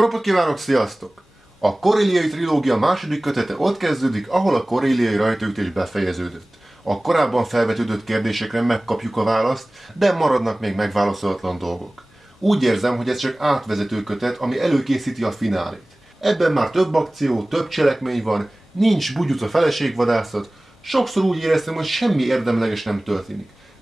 Jó napot kívánok, sziasztok! A Koréliai trilógia második kötete ott kezdődik, ahol a koréliai rajtaütés befejeződött. A korábban felvetődött kérdésekre megkapjuk a választ, de maradnak még megválaszolatlan dolgok. Úgy érzem, hogy ez csak átvezető kötet, ami előkészíti a finálét. Ebben már több akció, több cselekmény van, nincs bugyuca feleségvadászat, sokszor úgy éreztem, hogy semmi érdemleges nem történik.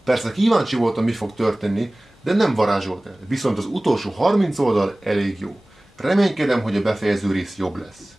Persze kíváncsi voltam, mi fog történni, de nem varázsolt el. Viszont az utolsó 30 oldal elég jó. Reménykedem, hogy a befejező rész jobb lesz.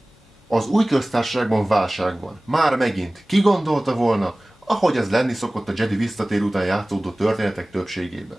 Az új köztársaságban válság van. Már megint. Ki gondolta volna, ahogy ez lenni szokott a Jedi visszatér után játszódó történetek többségében.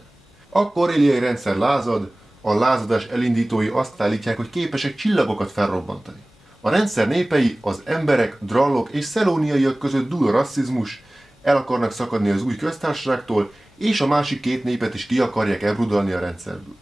A koréliai rendszer lázad, a lázadás elindítói azt állítják, hogy képesek csillagokat felrobbantani. A rendszer népei, az emberek, drallok és szelóniaiak között dúl a rasszizmus, el akarnak szakadni az új köztársaságtól, és a másik két népet is ki akarják elrudalni a rendszerből.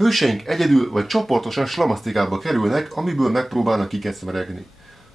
Hőseink egyedül vagy csoportosan slamasztikába kerülnek, amiből megpróbálnak kikecmeregni.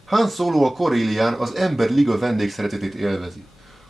Han Solo a Korélián az Ember Liga vendégszeretetét élvezi.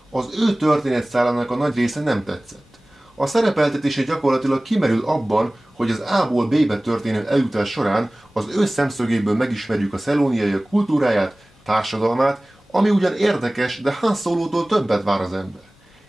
Az ő történetszálának a nagy része nem tetszett. A szerepeltetése gyakorlatilag kimerül abban, hogy az A-ból B-be történő eljutás során az ő szemszögéből megismerjük a szelóniai kultúráját, társadalmát, ami ugyan érdekes, de Han Solo-tól többet vár az ember.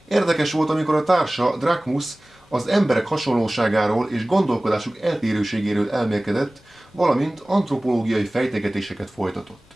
Érdekes volt, amikor a társa, Drachmus, az emberek hasonlóságáról és gondolkodásuk eltérőségéről elmélkedett, valamint antropológiai fejtegetéseket folytatott.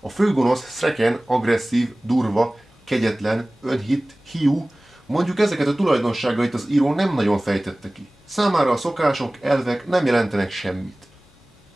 A főgonosz Sreken agresszív, durva, kegyetlen, önhit, hiú, mondjuk ezeket a tulajdonságait az író nem nagyon fejtette ki. Számára a szokások, elvek nem jelentenek semmit.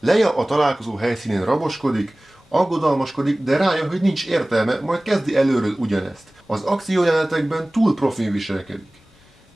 Leia a találkozó helyszínén raboskodik, aggodalmaskodik, de rájön, hogy nincs értelme, majd kezdi előről ugyanezt. Az akciójelenetekben túl profin viselkedik.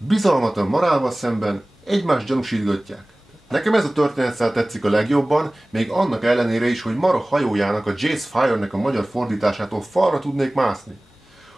Bizalmatlan marálva szemben egymást gyanúsítgatják. Nekem ez a történetszál tetszik a legjobban, még annak ellenére is, hogy Mara hajójának, a Jace Fire-nek a magyar fordításától falra tudnék mászni.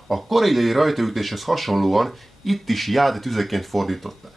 A koreai rajtaütéshez hasonlóan itt is jáde tüzeként fordították.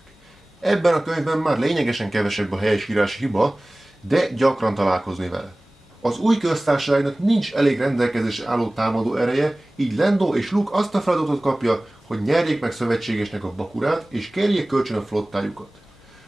Ebben a könyvben már lényegesen kevesebb a helyesírási hiba, de gyakran találkozni vele. Az új köztársaságnak nincs elég rendelkezés álló támadó ereje, így Lendo és Luke azt a feladatot kapja, hogy nyerjék meg szövetségesnek a bakurát, és kérjék kölcsön a flottájukat.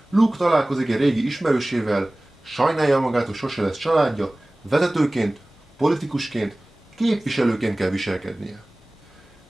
Luke találkozik egy régi ismerősével, sajnálja magát, hogy sose lesz családja, vezetőként, politikusként, képviselőként kell viselkednie.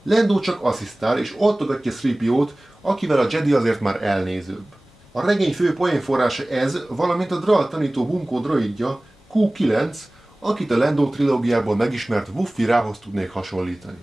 Lendo csak asszisztál és oltogatja 3 akivel a Jedi azért már elnézőbb. A regény fő poénforrása ez, valamint a Drall tanító bunkó droidja, Q9, akit a Lando trilógiából megismert Wuffi rához tudnék hasonlítani.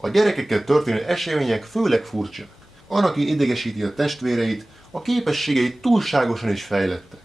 A gyerekekkel történő események főleg furcsák. Anakin idegesíti a testvéreit, a képességei túlságosan is fejlettek.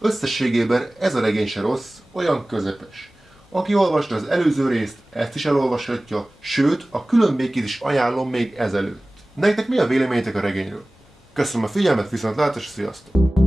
Összességében ez a regény se rossz, olyan közepes. Aki olvasta az előző részt, ezt is elolvashatja, sőt, a különbékét is ajánlom még ezelőtt. Nektek mi a véleményetek a regényről? Köszönöm a figyelmet, viszont látás, sziasztok!